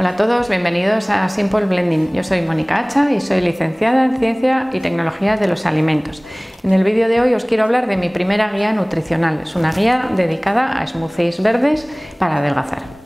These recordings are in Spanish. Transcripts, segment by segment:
Hola a todos, bienvenidos a Simple Blending. Yo soy Mónica Hacha y soy licenciada en Ciencia y Tecnología de los Alimentos. En el vídeo de hoy os quiero hablar de mi primera guía nutricional. Es una guía dedicada a smoothies verdes para adelgazar.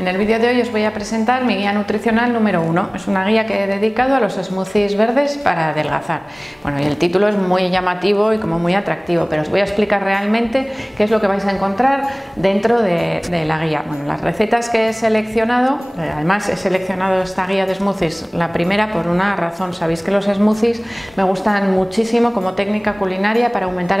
En el vídeo de hoy os voy a presentar mi guía nutricional número uno. Es una guía que he dedicado a los smoothies verdes para adelgazar. Bueno, y el título es muy llamativo y como muy atractivo, pero os voy a explicar realmente qué es lo que vais a encontrar dentro de, la guía. Bueno, las recetas que he seleccionado, eh, además he seleccionado esta guía de smoothies, la primera por una razón. Sabéis que los smoothies me gustan muchísimo como técnica culinaria para aumentar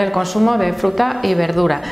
el consumo de fruta y verdura.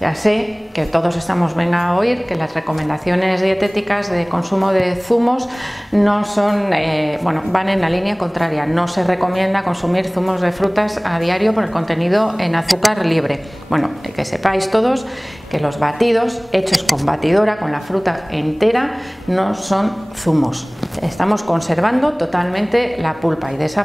Ya sé que todos estamos venga a oír que las recomendaciones dietéticas de consumo de zumos no son, eh, bueno, van en la línea contraria. No se recomienda consumir zumos de frutas a diario por el contenido en azúcar libre. Bueno, que sepáis todos que los batidos hechos con batidora, con la fruta entera, no son zumos. Estamos conservando totalmente la pulpa y de esa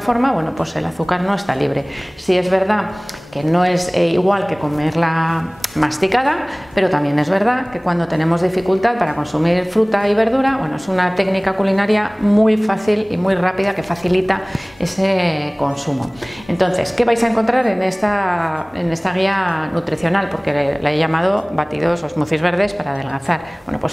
forma, bueno, pues el azúcar no está libre. Si es verdad que no es eh, igual que comerla masticada, pero también es verdad que cuando tenemos dificultad para consumir fruta y verdura, bueno, es una técnica culinaria muy fácil y muy rápida que facilita ese consumo. Entonces, ¿qué vais a encontrar en esta, en esta guía nutricional? Porque la he llamado batidos o smoothies verdes para adelgazar. Bueno, pues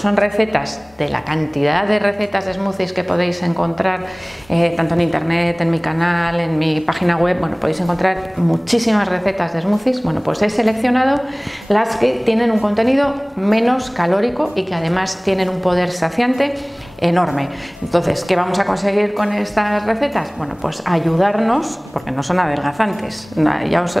son recetas de la cantidad de recetas de smoothies que podéis encontrar eh, tanto en internet, en mi canal, en mi página web. Bueno, podéis encontrar muchísimas recetas de smoothies, bueno, pues he seleccionado las que tienen un contenido menos calórico y que además tienen un poder saciante enorme. Entonces, ¿qué vamos a conseguir con estas recetas? Bueno, pues ayudarnos, porque no son adelgazantes, ya os he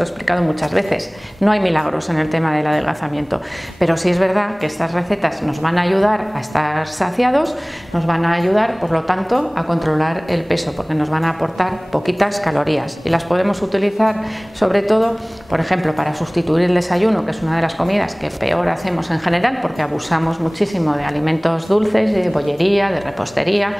explicado muchas veces, no hay milagros en el tema del adelgazamiento, pero sí es verdad que estas recetas nos van a ayudar a estar saciados, nos van a ayudar, por lo tanto, a controlar el peso, porque nos van a aportar poquitas calorías y las podemos utilizar sobre todo, por ejemplo, para sustituir el desayuno, que es una de las comidas que peor hacemos en general, porque abusamos muchísimo de alimentos dulces, de bollería, de repostería,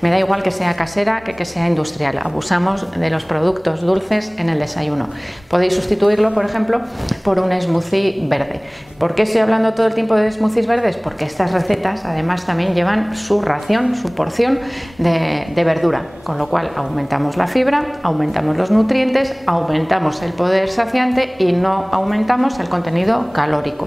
me da igual que sea casera que que sea industrial, abusamos de los productos dulces en el desayuno. Podéis sustituirlo, por ejemplo, por un smoothie verde. ¿Por qué estoy hablando todo el tiempo de smoothies verdes? Porque estas recetas además también llevan su ración, su porción de, de verdura, con lo cual aumentamos la fibra, aumentamos los nutrientes, aumentamos el poder saciante y no aumentamos el contenido calórico.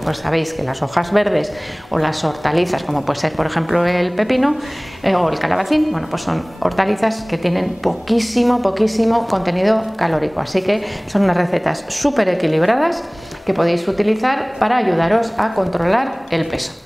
Pues sabéis que las hojas verdes o las hortalizas, como puede ser por ejemplo el pepino, eh, o el calabacín, bueno, pues son hortalizas que tienen poquísimo, poquísimo contenido calórico. Así que son unas recetas súper equilibradas que podéis utilizar para ayudaros a controlar el peso.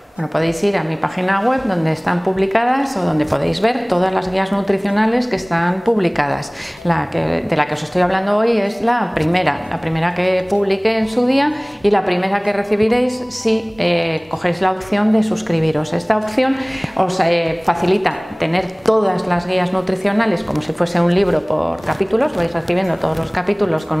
Bueno, podéis ir a mi página web donde están publicadas o donde podéis ver todas las guías nutricionales que están publicadas. La que, de la que os estoy hablando hoy es la primera, la primera que publiqué en su día y la primera que recibiréis si eh, cogéis la opción de suscribiros. Esta opción os eh, facilita tener todas las guías nutricionales como si fuese un libro por capítulos, vais recibiendo todos los capítulos con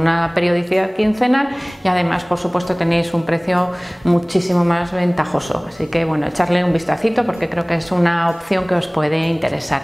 una periodicidad quincenal y además, por supuesto, tenéis un precio muchísimo más ventajoso. Así que bueno, echarle un vistacito porque creo que es una opción que os puede interesar.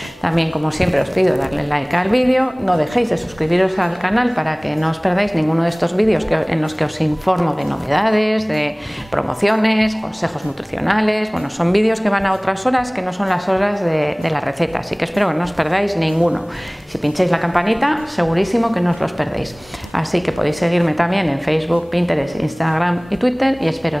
También, como siempre, os pido darle like al vídeo, no dejéis de suscribiros al canal para que no os perdáis ninguno de estos vídeos en los que os informo de novedades, de promociones, consejos nutricionales. Bueno, son vídeos que van a otras horas que no son las horas de, de la receta, así que espero que no os perdáis ninguno. Si pincháis la campanita, segurísimo que no os los perdéis. Así que podéis seguirme también en Facebook, Pinterest, Instagram y Twitter y espero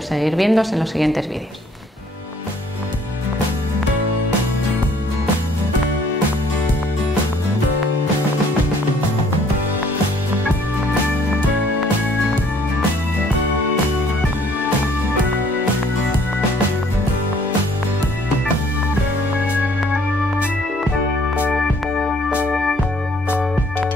seguir viéndos en los siguientes vídeos.